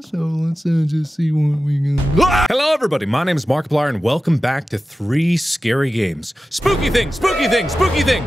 So let's uh, just see what we can. Hello, everybody. My name is Markiplier, and welcome back to three scary games. Spooky thing, spooky thing, spooky thing.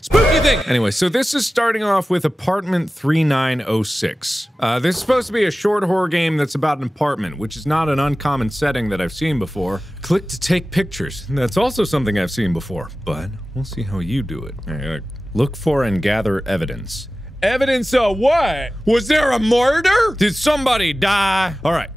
Spooky thing! Anyway, so this is starting off with Apartment 3906. Uh, this is supposed to be a short horror game that's about an apartment, which is not an uncommon setting that I've seen before. Click to take pictures. That's also something I've seen before, but we'll see how you do it. Look for and gather evidence. Evidence of what? Was there a murder? Did somebody die? All right.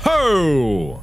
Ho!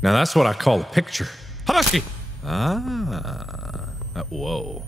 Now that's what I call a picture. Husky! Ah. Uh, whoa.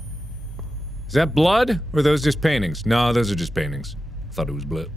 Is that blood? Or are those just paintings? No, those are just paintings. I thought it was blood.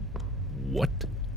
What?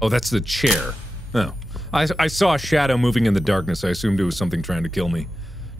Oh, that's the chair. Oh. I, I saw a shadow moving in the darkness. I assumed it was something trying to kill me.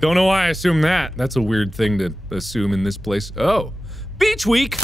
Don't know why I assumed that. That's a weird thing to assume in this place. Oh. Beach week!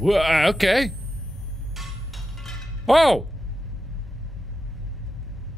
Well, uh, okay. Oh!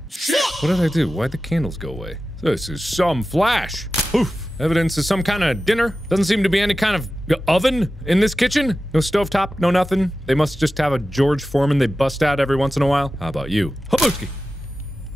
Shit! What did I do? Why'd the candles go away? This is some flash. Poof. Evidence of some kind of dinner. Doesn't seem to be any kind of oven in this kitchen. No stovetop, no nothing. They must just have a George Foreman they bust out every once in a while. How about you? Habuski.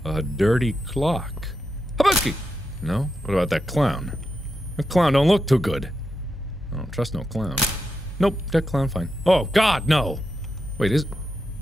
A dirty clock. Habuski. No? What about that clown? That clown don't look too good. I don't trust no clown. Nope, that clown fine. Oh, God, no. Wait, is...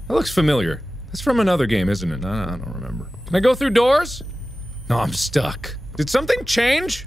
That looks familiar. That's from another game, isn't it? I, I don't remember. Can I go through doors? No, I'm stuck. Did something change?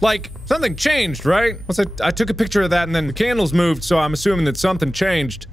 Like, something changed, right? Once I, I took a picture of that and then the candles moved, so I'm assuming that something changed.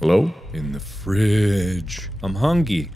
Hello? In the fridge. I'm hungry.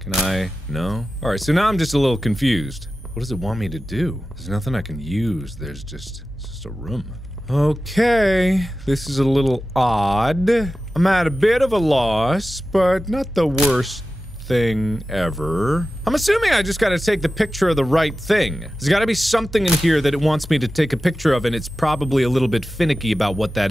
Can I? No? Alright, so now I'm just a little confused. What does it want me to do? There's nothing I can use. There's just, it's just a room. Okay, this is a little odd. I'm at a bit of a loss, but not the worst thing ever. I'm assuming I just gotta take the picture of the right thing. There's gotta be something in here that it wants me to take a picture of, and it's probably a little bit finicky about what that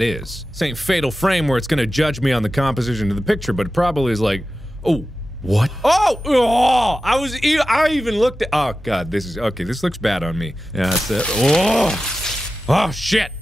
is. This ain't Fatal Frame where it's gonna judge me on the composition of the picture, but it probably is like, oh, what? Oh, oh! I was, e I even looked at, oh god, this is, okay, this looks bad on me. Yeah, that's it. Oh! Oh, shit!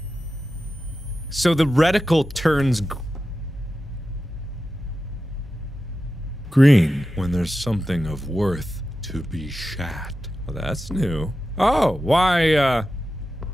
So the reticle turns green when there's something of worth to be shat. Well, that's new. Oh, why, uh,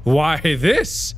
why this?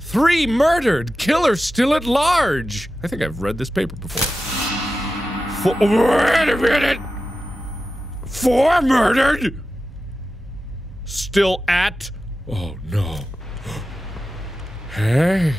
Three murdered, killer still at large. I think I've read this paper before. Four, wait a minute. Four murdered? Still at? Oh no. Hey.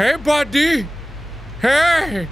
Hey, buddy. Hey.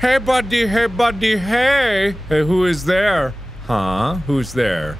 Hey, buddy, hey, buddy, hey! Hey, who is there? Huh? Who's there?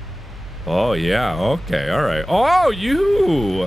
Oh, yeah, okay, alright. Oh, you!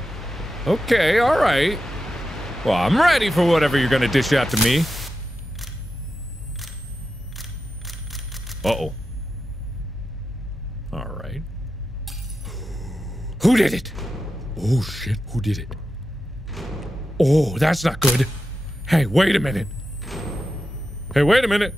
Okay, alright. Well, I'm ready for whatever you're gonna dish out to me. Uh-oh. Alright. Who did it? Oh, shit, who did it? Oh, that's not good. Hey, wait a minute. Hey, wait a minute.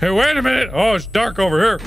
Hey, wait a minute. Oh, it's dark over here.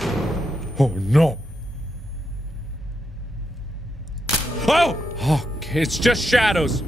Oh, no. Oh! Oh, it's just shadows.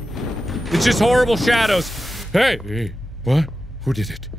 It's just horrible shadows. Hey, hey, what? Who did it?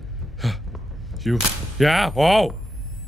You? Yeah? Oh.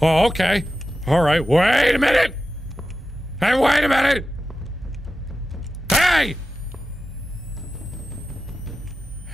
Oh, okay. All right. Wait a minute. Hey, wait a minute.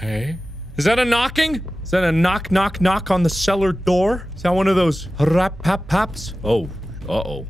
Hey? Is that a knocking? Is that a knock, knock, knock on the cellar door? Is that one of those rap pap paps? Oh, uh-oh.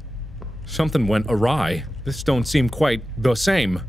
Something went awry. This don't seem quite the same.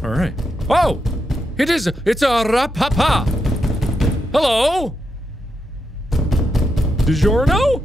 Alright. Oh! It is- it's a rap papa! Hello? DiGiorno?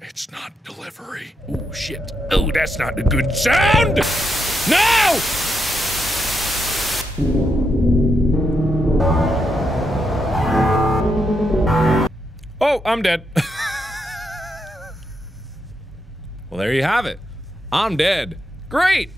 It's not delivery. Oh, shit. Oh, that's not a good sound! No! Oh, I'm dead. well, there you have it. I'm dead. Great.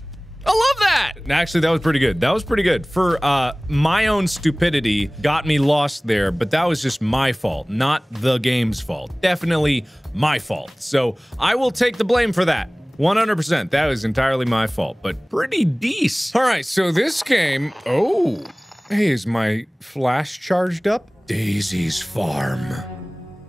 I love that. Actually, that was pretty good. That was pretty good. For uh, my own stupidity got me lost there, but that was just my fault, not the game's fault. Definitely my fault. So I will take the blame for that. 100%. That was entirely my fault, but pretty decent. All right, so this game, oh, hey, is my flash charged up? Daisy's farm.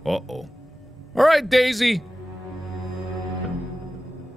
Uh-oh. All right, Daisy.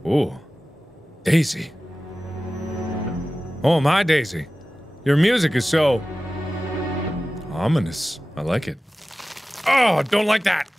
Oh, Daisy. Oh, my Daisy. Your music is so ominous. I like it. Oh, don't like that.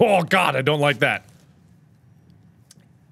Oh, God, I don't like that.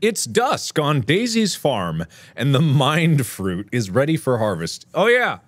It's dusk on Daisy's farm, and the mind fruit is ready for harvest. Oh, yeah.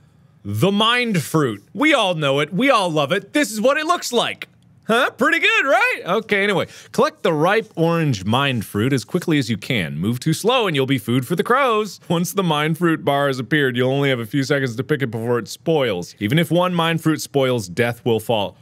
The mind fruit. We all know it. We all love it. This is what it looks like. Huh? Pretty good, right? Okay, anyway. Collect the ripe orange mind fruit as quickly as you can. Move too slow and you'll be food for the crows. Once the mind fruit bar has appeared, you'll only have a few seconds to pick it before it spoils. Even if one mind fruit spoils, death will fall.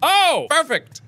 Oh! Perfect!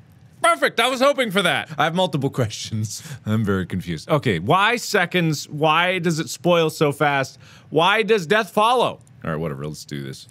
Perfect. I was hoping for that. I have multiple questions. I'm very confused. Okay, why seconds? Why does it spoil so fast? Why does death follow? All right, whatever. Let's do this.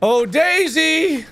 Oh, Daisy!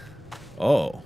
Oh.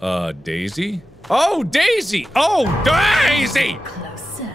Uh, Daisy? Oh, Daisy! Oh, Daisy! Closer.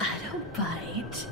I don't bite.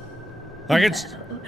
Like it's. Well,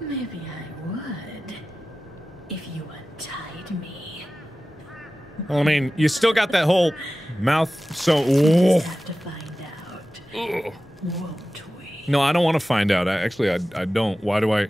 maybe I would. If you untied me. I mean, you still got that whole mouth so. Oh. Have to find out. Won't we? No, I don't want to find out. I, actually, I, I don't. Why do I.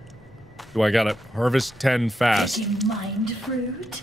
Do I gotta harvest 10 fast? Did you mind fruit?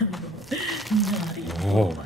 Naughty Oh. boy.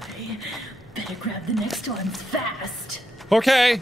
Better grab the next ones fast. Okay.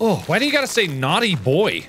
Oh, why do you gotta say naughty boy?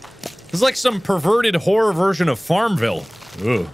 It's like some perverted horror version of Farmville. Ugh.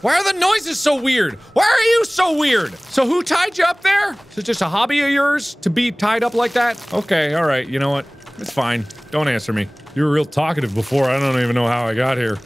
Why are the noises so weird? Why are you so weird? So who tied you up there? Is it just a hobby of yours to be tied up like that? Okay, alright, you know what? It's fine. Don't answer me. You were real talkative before. I don't even know how I got here.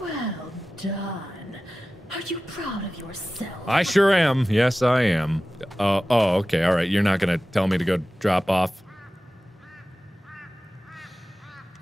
Well done. Are you proud of yourself? I sure am. Yes, I am. Uh, oh, okay, alright. You're not gonna tell me to go drop off.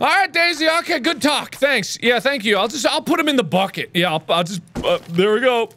Alright, Daisy, okay, good talk. Thanks. Yeah, thank you. I'll just, I'll put him in the bucket. Yeah, I'll, I'll just, uh, there we go.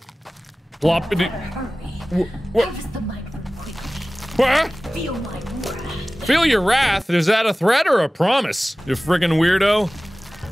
Plop it in. Hurry. wha- Harvest the microphone quickly. What? Feel my wrath. Feel your wrath. Is that a threat or a promise? You friggin' weirdo.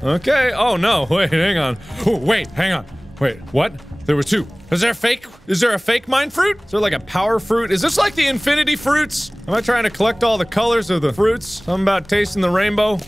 Okay. Oh no. Wait. Hang on. Oh, wait. Hang on. Wait. What? There were two. Is there a fake? Is there a fake mind fruit? Is there like a power fruit? Is this like the infinity fruits? Am I trying to collect all the colors of the fruits? Something about tasting the rainbow?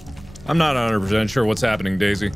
I'm not 100% sure what's happening, Daisy.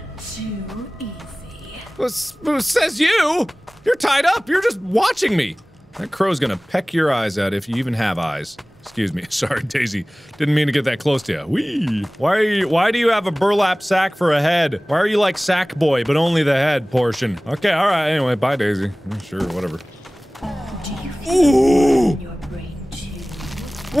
Too easy. Who who says you? You're tied up. You're just watching me. That crow's gonna peck your eyes out if you even have eyes. Excuse me. Sorry, Daisy. Didn't mean to get that close to you. Wee. Why are you, why do you have a burlap sack for a head? Why are you like sack boy, but only the head portion? Okay, alright. Anyway, bye, Daisy. Sure, whatever. Do you feel Ooh! in your brain too?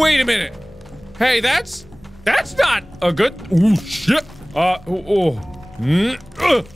Wait a minute. Hey, that's that's not a good. Ooh, shit. Uh, oh, oh. Mm, ugh.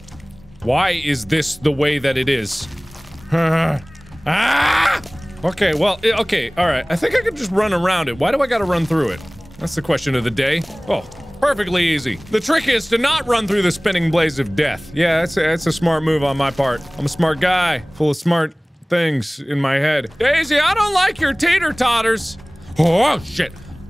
Why is this the way that it is? ah! Okay, well, eh, okay, all right. I think I could just run around it. Why do I gotta run through it? That's the question of the day. Oh, perfectly easy. The trick is to not run through the spinning blaze of death. Yeah, that's a, that's a smart move on my part. I'm a smart guy, full of smart things in my head. Daisy, I don't like your teeter-totters. Oh, shit.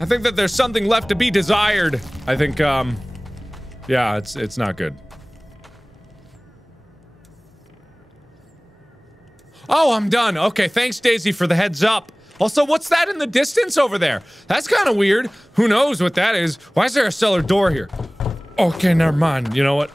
I think that there's something left to be desired. I think, um, yeah, it's it's not good. Oh, I'm done. Okay, thanks, Daisy, for the heads up. Also, what's that in the distance over there? That's kind of weird. Who knows what that is? Why is there a cellar door here? Okay, never mind. You know what?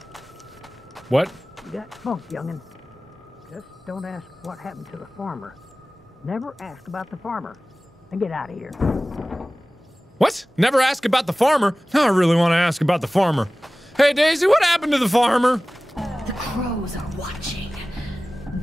What? You got smoked, youngin. Just don't ask what happened to the farmer. Never ask about the farmer. And get out of here. What? Never ask about the farmer? Now I really want to ask about the farmer. Hey, Daisy, what happened to the farmer? The crows are watching.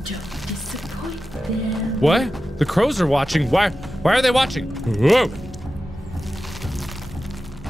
Don't disappoint them. What? The crows are watching. Why? Why are they watching? Whoa!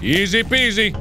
Easy peasy.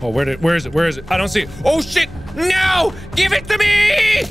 Oh, where did? Where is it? Where is it? I don't see it. Oh shit! No! Give it to me!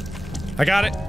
I got it.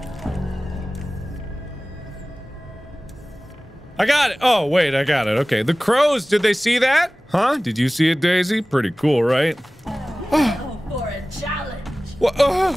I got it. Oh wait, I got it. Okay, the crows. Did they see that? Huh? Did you see it, Daisy? Pretty cool, right? Oh, for a challenge. What? Uh,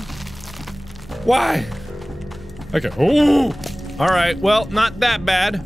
why? Okay. Ooh. All All right, well, not that bad.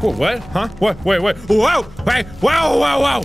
Whoa, what? Huh? What? Wait, wait. Whoa! Wait! Whoa! Whoa! Whoa!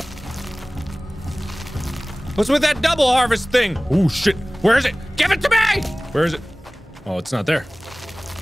What's with that double harvest thing? Oh shit! Where is it? Give it to me! Where is it? Oh, it's not there.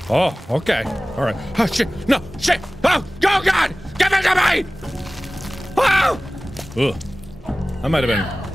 Oh, okay. All right. Oh shit! No! Shit! Oh! Go God! Give it to me! Oh! Ugh. That might have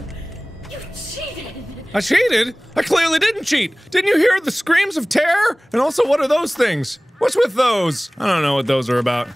been. You cheated! I cheated? I clearly didn't cheat. Didn't you hear the screams of terror? And also, what are those things? What's with those? I don't know what those are about.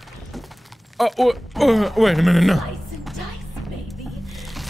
Oh, w- uh, wait a minute, no. Slice and dice, baby.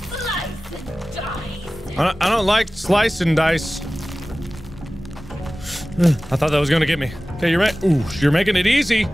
Slice and dice. I don't, I don't like slice and dice. I thought that was gonna get me. Okay, you're right. Ooh, you're making it easy.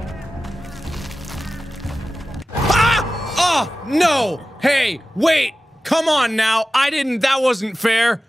Ah! Oh, no! Hey, wait! Come on now. I didn't. That wasn't fair.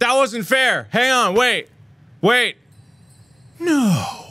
That wasn't fair. Hang on, wait. Wait. No.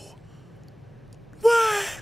What?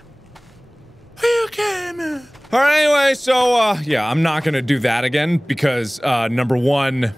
You came in. All right, anyway, so, uh, yeah, I'm not gonna do that again because, uh, number one,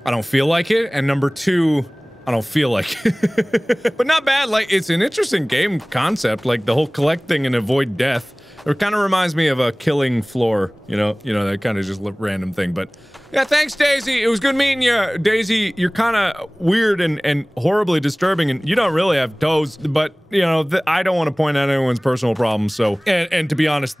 I don't feel like it, and number two, I don't feel like but not bad, like, it's an interesting game concept, like the whole collecting and avoid death. It kind of reminds me of a killing floor, you know, you know, that kind of just random thing, but yeah, thanks, Daisy. It was good meeting you, Daisy. You're kind of weird and, and horribly disturbing, and you don't really have toes. But you know, I don't want to point out anyone's personal problems. So, and, and to be honest,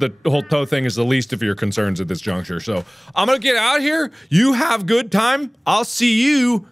the whole toe thing is the least of your concerns at this juncture. So, I'm gonna get out here. You have good time. I'll see you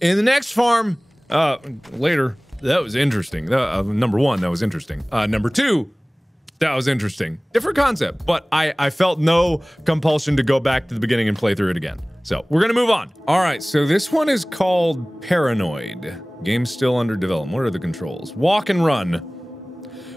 in the next farm. Uh, later. That was interesting. Uh, number one, that was interesting. Uh, number two. That was interesting. Different concept, but I, I felt no compulsion to go back to the beginning and play through it again. So, we're gonna move on. All right, so this one is called Paranoid. Game still under development. What are the controls? Walk and run.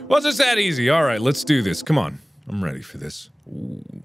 Well, it's just that easy. All right, let's do this. Come on. I'm ready for this. Ooh.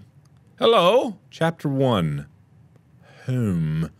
Hello? Chapter 1. Home.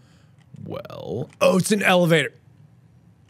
Well... Oh, it's an elevator.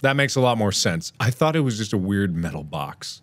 That makes a lot more sense. I thought it was just a weird metal box.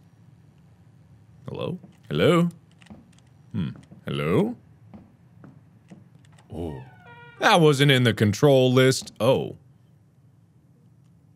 Hello? Hello? Hmm. Hello? Oh. That wasn't in the control list. Oh.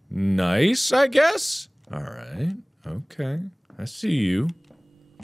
Nice, I guess? Alright. Okay. I see you.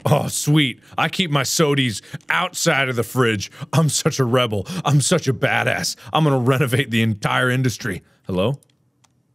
Oh, sweet. I keep my sodies outside of the fridge. I'm such a rebel. I'm such a badass. I'm gonna renovate the entire industry. Hello?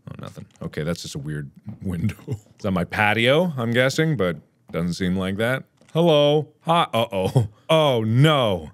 Oh, nothing. Okay, that's just a weird window. Is that my patio, I'm guessing, but doesn't seem like that. Hello. Hi. Uh-oh. Oh, no.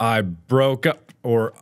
I broke up, or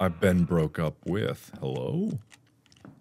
I've been broke up with. Hello?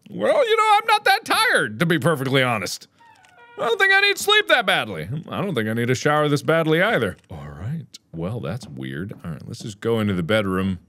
Well, you know, I'm not that tired, to be perfectly honest. I don't think I need sleep that badly. I don't think I need a shower this badly either. All right. Well, that's weird. All right, let's just go into the bedroom.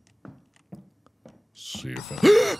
See if I...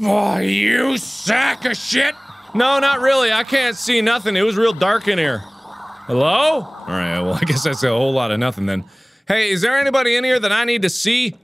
oh, you sack of shit! No, not really. I can't see nothing. It was real dark in here. Hello? All right, well, I guess that's a whole lot of nothing then. Hey, is there anybody in here that I need to see?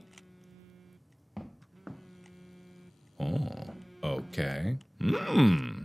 Oh, okay. Hmm.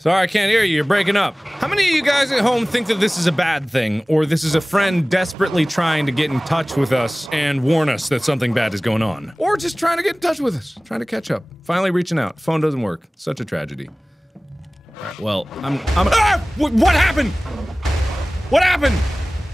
Sorry, I can't hear you. You're breaking up. How many of you guys at home think that this is a bad thing, or this is a friend desperately trying to get in touch with us and warn us that something bad is going on? Or just trying to get in touch with us, trying to catch up, finally reaching out. Phone doesn't work. Such a tragedy. Well, I'm. I'm. Ah! What happened? What happened?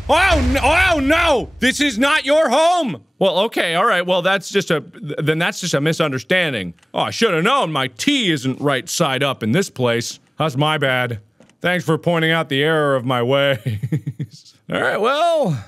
Oh no! Oh no! This is not your home. Well, okay, all right. Well, that's just a then that's just a misunderstanding. Oh, I should have known. My tea isn't right side up in this place. That's my bad. Thanks for pointing out the error of my ways. all right. Well,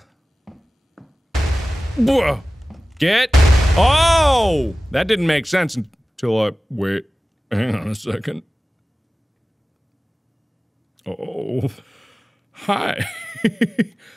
get. Oh, that didn't make sense until I wait. Hang on a second. Oh. Hi.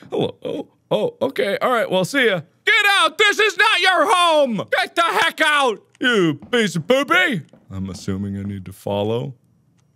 Hello. Oh, oh, okay. All right. Well, see ya. Get out! This is not your home! Get the heck out! You piece of poopy! I'm assuming I need to follow.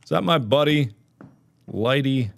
Is that my buddy? Lighty.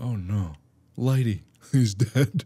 Oh no. Lighty. He's dead.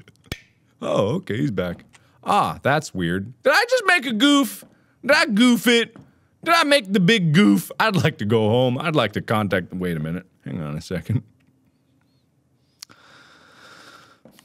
Oh, okay. He's back. Ah, that's weird. Did I just make a goof? Did I goof it? Did I make the big goof? I'd like to go home. I'd like to contact. Wait a minute. Hang on a second.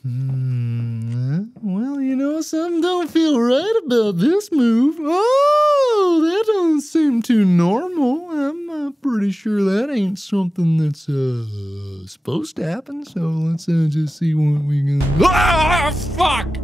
Hmm, well, you know, something don't feel right about this move. Oh, that don't seem too normal. I'm uh, pretty sure that ain't something that's uh, supposed to happen. So let's uh, just see what we can. Ah, fuck!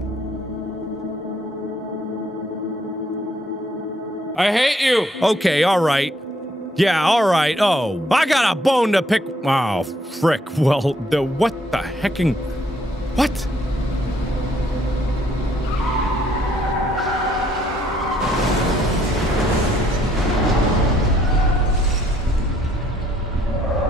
I hate you. Okay, all right. Yeah, all right. Oh, I got a bone to pick. Oh, frick. Well, the what the hecking. What?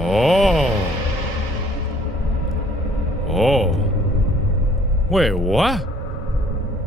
Oh. Oh. Wait, what?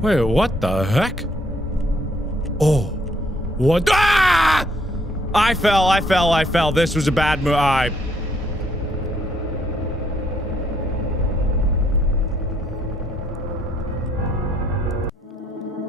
Wait, what the heck? Oh. What? Ah! I fell, I fell, I fell. This was a bad move. I.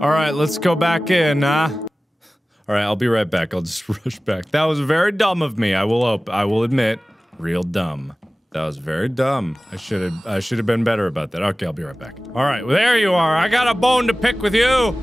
All right, let's go back in, huh? All right, I'll be right back. I'll just rush back. That was very dumb of me. I will op I will admit, real dumb. That was very dumb. I should have I should have been better about that. Okay, I'll be right back. All right, well, there you are. I got a bone to pick with you.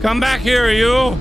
Come back here, you.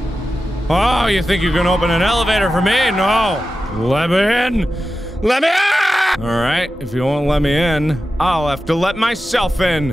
Oh, you think you can open an elevator for me? No. Let me in. Let me in. All right, if you won't let me in, I'll have to let myself in.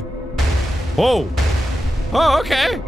Whoa. Oh, okay.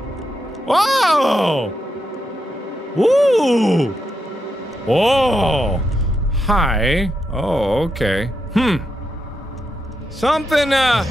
Whoa. Woo! Whoa! Hi. Oh, okay. Hmm. Something, uh...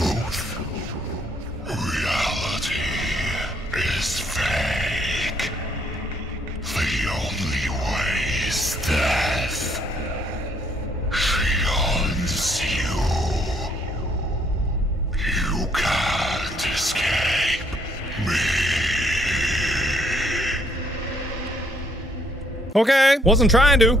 Okay. Wasn't trying to.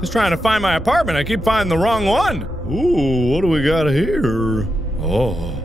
Just trying to find my apartment. I keep finding the wrong one. Ooh, what do we got here? Oh.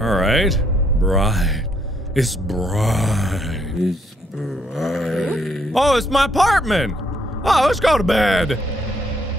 Alright. Bride. It's bride. It's bride. Oh, it's my apartment. Oh, let's go to bed.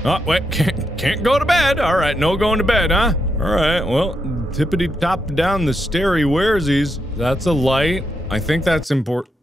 Oh, wait, can't, can't go to bed. All right, no going to bed, huh? All right, well, tippity top down the stairy wearsies. That's a light. I think that's important.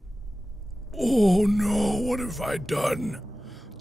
Oh no, what have I done?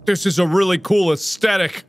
This is a really cool aesthetic.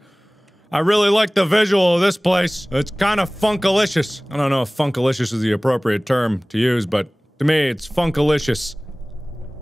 I really like the visual of this place. It's kind of funkalicious. I don't know if funkalicious is the appropriate term to use, but to me, it's funkalicious.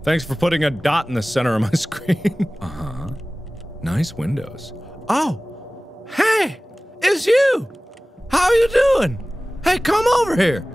Thanks for putting a dot in the center of my screen. uh-huh. Nice windows. Oh! Hey! It's you! How are you doing? Hey, come over here!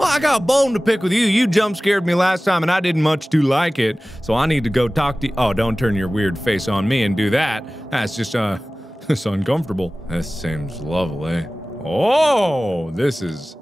Well, I got a bone to pick with you. You jump scared me last time and I didn't much to like it, so I need to go talk to you. Oh, don't turn your weird face on me and do that. That's just, uh, it's uncomfortable. This seems lovely. Oh, this is.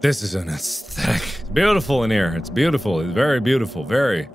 This is an aesthetic. It's beautiful in here. It's beautiful. It's very beautiful. Very,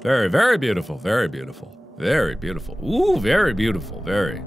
very, very beautiful. Very beautiful. Very beautiful. Ooh, very beautiful. Very.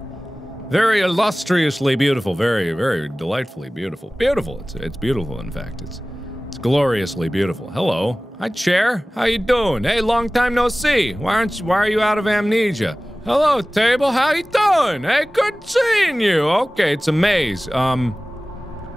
Very illustriously beautiful. Very, very delightfully beautiful. Beautiful. It's it's beautiful. In fact, it's it's gloriously beautiful. Hello, hi chair. How you doing? Hey, long time no see. Why aren't you, Why are you out of amnesia? Hello, table. How you doing? Hey, good seeing you. Okay, it's a maze. Um,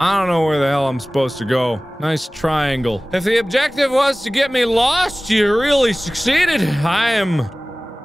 I don't know where the hell I'm supposed to go. Nice triangle. If the objective was to get me lost, you really succeeded. I am,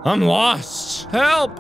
I'm lost. Help.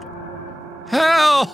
Help!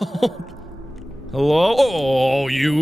Hello? Oh, you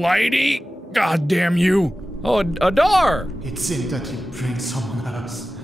lady! God damn you! Oh, a, door! It seemed that you bring someone else.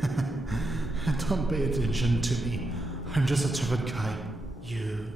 don't pay attention to me. I'm just a troubled guy. You.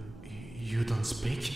you don't speak?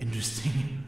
Interesting.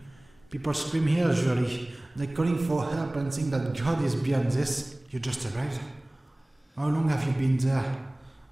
People scream here usually. They're calling for help and think that God is beyond this. You just arrived. How long have you been there?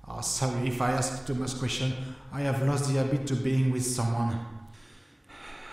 Oh, sorry if I ask too much question. I have lost the habit to being with someone.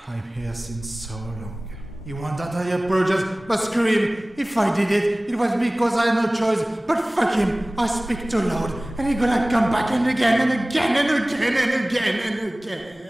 I'm here since so long. You want that I apologize, but screw him. If I did it, it was because I had no choice. But fuck him. I speak too loud, and he gonna come back and again and again and again and again and again.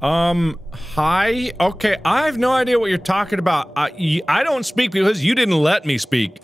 Um, hi? Okay, I have no idea what you're talking about. I, I don't speak because you didn't let me speak.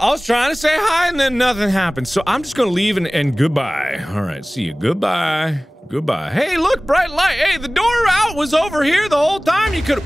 I was trying to say hi and then nothing happened. So I'm just gonna leave and, and goodbye. All right, see you. Goodbye. Goodbye. Hey, look, bright light. Hey, the door out was over here the whole time. You could.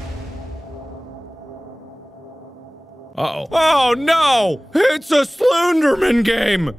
Uh oh. Oh no! It's a Slenderman game.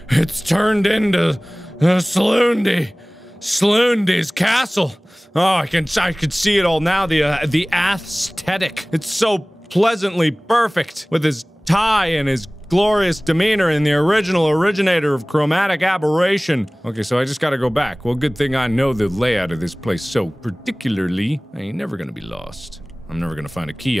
It's turned into uh, Slundy. Slundy's castle. Oh, I can I can see it all now. The uh, the aesthetic. It's so pleasantly perfect with his tie and his glorious demeanor and the original originator of chromatic aberration. Okay, so I just gotta go back. Well, good thing I know the layout of this place so particularly. I ain't never gonna be lost. I'm never gonna find a key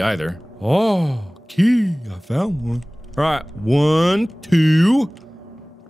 either. Oh, key. I found one. All right, one, two.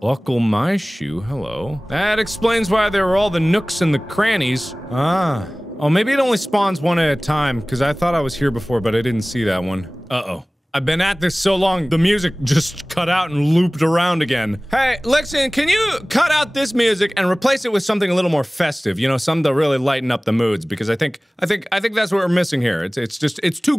Buckle my shoe. Hello. That explains why there were all the nooks and the crannies. Ah. Oh, maybe it only spawns one at a time, because I thought I was here before, but I didn't see that one. Uh-oh. I've been at this so long, the music just cut out and looped around again. Hey, Lixian, can you cut out this music and replace it with something a little more festive? You know, something to really lighten up the moods, because I think, I think, I think that's what we're missing here. It's, it's just, it's too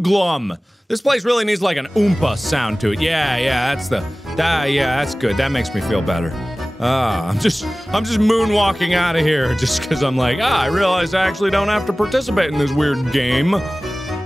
glum. This place really needs like an oompa sound to it. Yeah, yeah, that's the, that, yeah, that's good. That makes me feel better. Ah, I'm just, I'm just moonwalking out of here just because I'm like, ah, I realize I actually don't have to participate in this weird game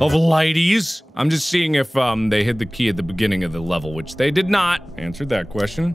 of lighties. I'm just seeing if um, they hid the key at the beginning of the level, which they did not. Answered that question.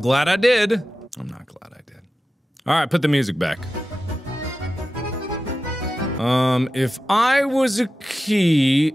Glad I did. I'm not glad I did. All right, put the music back. Um, if I was a key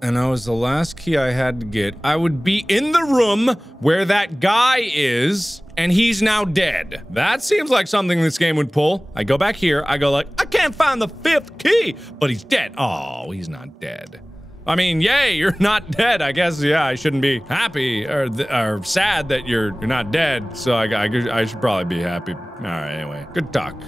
and I was the last key I had to get, I would be in the room where that guy is, and he's now dead. That seems like something this game would pull. I go back here, I go like, I can't find the fifth key, but he's dead. Oh, he's not dead. I mean, yay, you're not dead. I guess, yeah, I shouldn't be happy or, or sad that you're you're not dead. So I, I, I should probably be happy. All right, anyway, good talk.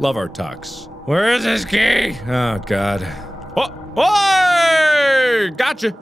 Love our talks. Where is this key? Oh, God. Oh, oh, gotcha.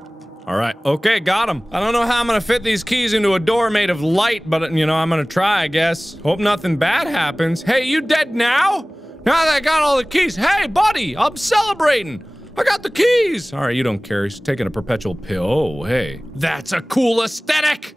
All right, okay, got him. I don't know how I'm gonna fit these keys into a door made of light, but you know, I'm gonna try, I guess. Hope nothing bad happens. Hey, you dead now? Now that I got all the keys. Hey, buddy, I'm celebrating. I got the keys. All right, you don't care. He's taking a perpetual pill. Oh, hey. That's a cool aesthetic.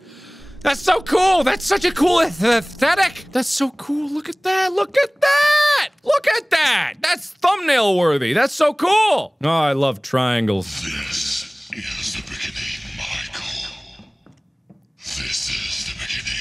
That's so cool. That's such a cool aesthetic. That's so cool. Look at that. Look at that. Look at that. That's thumbnail worthy. That's so cool. Oh, I love triangles. This is the beginning, Michael. This is the beginning.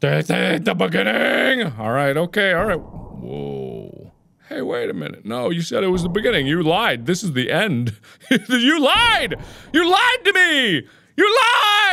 This is the beginning. All right. Okay. All right. Whoa. Hey, wait a minute. No, you said it was the beginning. You lied. This is the end. you lied. You lied to me. You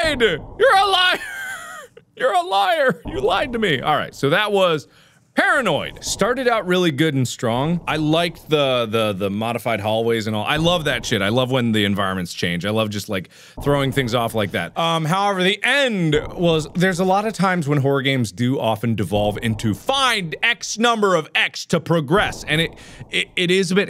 lied. You're a liar. You're a liar. You lied to me. All right. So that was Paranoid started out really good and strong. I liked the the the modified hallways and all. I love that shit. I love when the environments change. I love just like throwing things off like that. Um, however, the end was there's a lot of times when horror games do often devolve into find X number of X to progress, and it it, it is a bit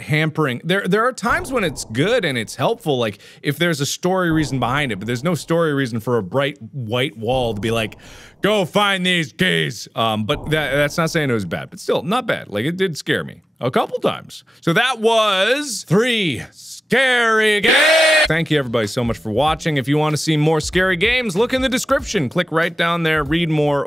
hampering. There there are times when it's good and it's helpful, like if there's a story reason behind it, but there's no story reason for a bright white wall to be like, go find these keys. Um, but that, that's not saying it was bad, but still not bad. Like it did scare me a couple times. So that was three scary games. Thank you everybody so much for watching. If you want to see more scary games, look in the description. Click right down there, read more,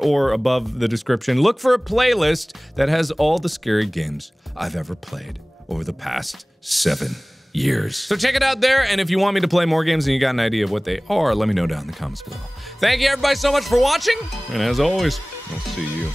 or above the description. Look for a playlist that has all the scary games I've ever played over the past seven years. So check it out there, and if you want me to play more games and you got an idea of what they are, let me know down in the comments below. Thank you everybody so much for watching, and as always, I'll see you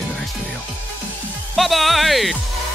in the next video. Bye-bye!